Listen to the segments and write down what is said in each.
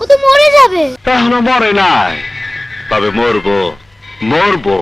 ও তো মরে যাবে। এখনও মরে নাই। তবে মরবো মরবো।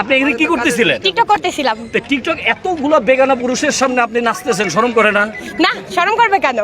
আপনি এখানে কি করতেছিলেন? টিকটক করতেছিলাম। তো টিকটক এতগুলো বেগানা পুরুষের সামনে আপনি নাচতেছেন শরম করে না? না শরম করবে কেন?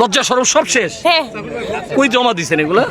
লজ্জা শরম সব শেষ? হ্যাঁ। কই জমা দিছেন এগুলো?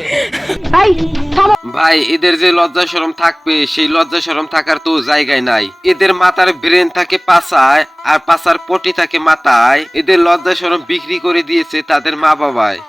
ভাই এদের যে লজ্জা শরম থাকবে সেই লজ্জা শরম থাকার তো জায়গায় নাই। এদের মাথার ব্রেন থাকে পাছায় আর পাছার পটি থাকে মাথায়। এদের লজ্জা শরম বিক্রি করে দিয়েছে তাদের মা বাবায়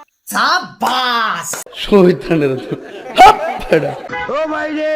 ও ভাই রে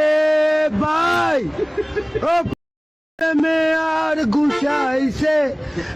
ভাই। ও মে আর গুছাইছে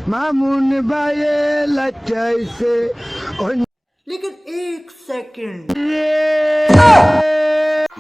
মামুন ভাইয়ে লাচাইছে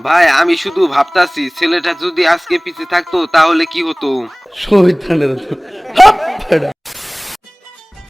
ভাই আমি শুধু ভাবতাছি ছেলেটা যদি আজকে পিছে থাকতো তাহলে কি হতো?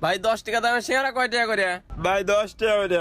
ভাই দশ টাকা দামের সিঙ্গারা কয় টাকা করে? ভাই দশ টাকা করে।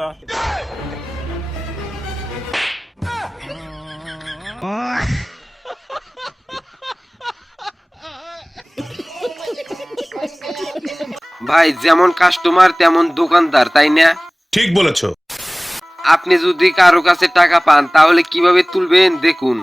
ভাই যেমন কাস্টমার তেমন দোকানদার তাই না? ঠিক বলেছ। আপনি যদি কারও কাছে টাকা পান তাহলে কীভাবে তুলবেন? দেখুন।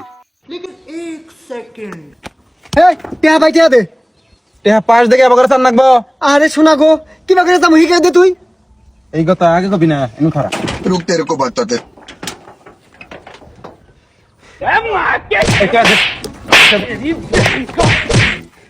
দেখে আরে শোনা গো কিবা দে তুই। এই কথা আগে কবি না রুকতে রুকো বার্তাতে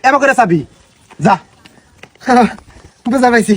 এবার করে চাবি। যা। বুঝা পাইছি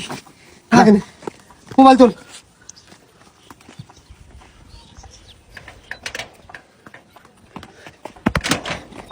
মোবাইল তোর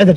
এটা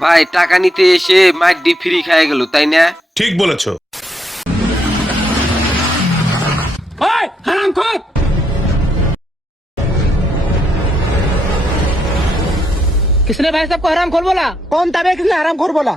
ভাই টাকা নিতে এসে মাইডি ফ্রি খায় গেল তাই না? ঠিক বলেছ। किसने भाई सबको हराम खोर बोला कौन था बे किसने हराम खोर बोला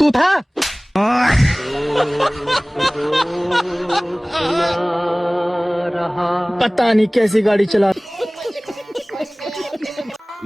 तू था पता नहीं कैसी गाड़ी चला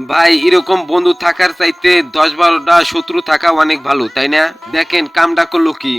ভাই এরকম বন্ধু থাকার চাইতে দশ বারোটা শত্রু থাকা অনেক ভালো তাই না দেখেন কামটা করলো কি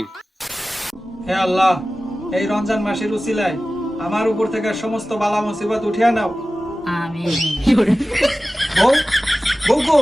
হে আল্লাহ এই রমজান মাসের উসিলায় আমার উপর থেকে সমস্ত বালা মুসিবত উঠিয়ে নাও বউ বউ গো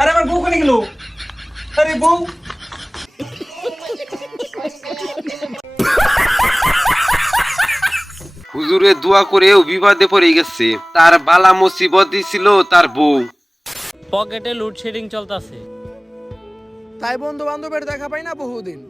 আরে আমার বউ কোনে গেল? আরে বউ। হুজুরে দোয়া করেও বিবাদে পড়ে গেছে। তার বালা মুসিবত ছিল তার বউ। পকেটে লোডশেডিং চলতেছে। তাই বন্ধু বান্ধবের দেখা পাই না বহুদিন।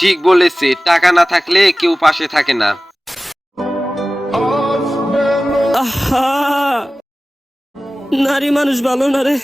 ঠিক বলেছে টাকা না থাকলে কেউ পাশে থাকে না। নারী মানুষ ভালো না রে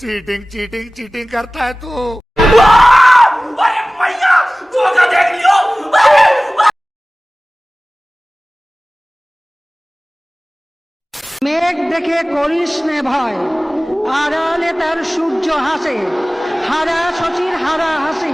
चीटिंग चीटिंग चीटिंग करता है तू মেঘ দেখে করিস নে ভয় আড়ালে তার সূর্য হাসে হারা শচীর হারা হাসি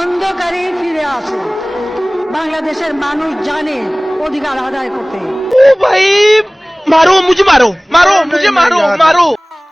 অন্ধকারে ফিরে আসে। বাংলাদেশের মানুষ জানে অধিকার আদায় করতে।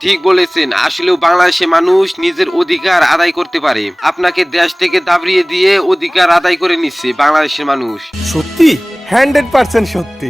ঠিক বলেছেন আসলেও বাংলাদেশে মানুষ নিজের অধিকার আদায় করতে পারে। আপনাকে দেশ থেকে দাবড়িয়ে দিয়ে অধিকার আদায় করে নিচ্ছে বাংলাদেশের মানুষ। সত্যি? হান্ড্রেড পার্সেন্ট সত্যি।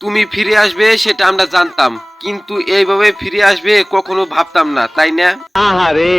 তুমি ফিরে আসবে সেটা আমরা জানতাম কিন্তু এইভাবে ফিরে আসবে কখনো ভাবতাম না তাই না? আহারে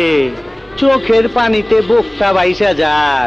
চোখের পানিতে বোকটা বাইসা যায়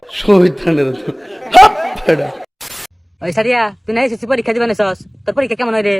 ওই সারিয়া তুই না এসেছি পরীক্ষা দিবানে সস? তোর পরীক্ষা কেমন হয় রে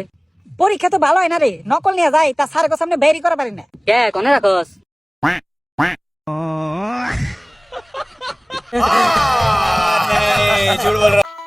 পরীক্ষা তো ভালো হয় না রে। নকল নিয়ে যায় তা স্যারের সামনে বেরি করা পারি না। কে কোনে রাখস?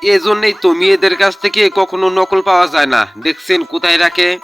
এজন্যই তো মেয়েদের কাছ থেকে কখনো নকল পাওয়া যায় না। দেখছেন কোথায় রাখে?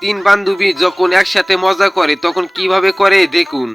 তিন বান্ধবী যখন একসাথে মজা করে, তখন কীভাবে করে, দেখুন।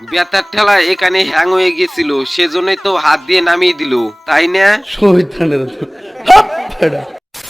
বেতার ঠেলায় এখানে হ্যাং হয়ে গেছিল সেজন্যই তো হাত দিয়ে নামিয়ে দিল তাই না?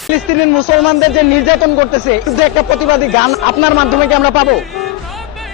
ফিলিস্তিনের মুসলমানদের যে নির্যাতন করতেছে যে একটা প্রতিবাদী গান আপনার মাধ্যমে কি আমরা পাবো?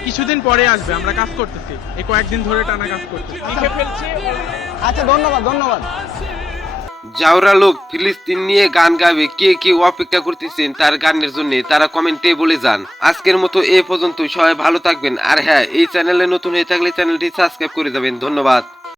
কিছুদিন পরে আসবে আমরা কাজ করতেছি। এই কয়েকদিন ধরে টানা কাজ করতেছি। আচ্ছা ধন্যবাদ ধন্যবাদ। যাওরা লোক ফিলিস্তিন নিয়ে গান গাবে, কে কে অপেক্ষা করতেছেন তার গানের জন্য, তারা কমেন্টে বলে যান। আজকের মতো এ পর্যন্ত সবাই ভালো থাকবেন। আর হ্যাঁ এই চ্যানেলে নতুন হয়ে থাকলে চ্যানেলটি সাবস্ক্রাইব করে যাবেন। ধন্যবাদ।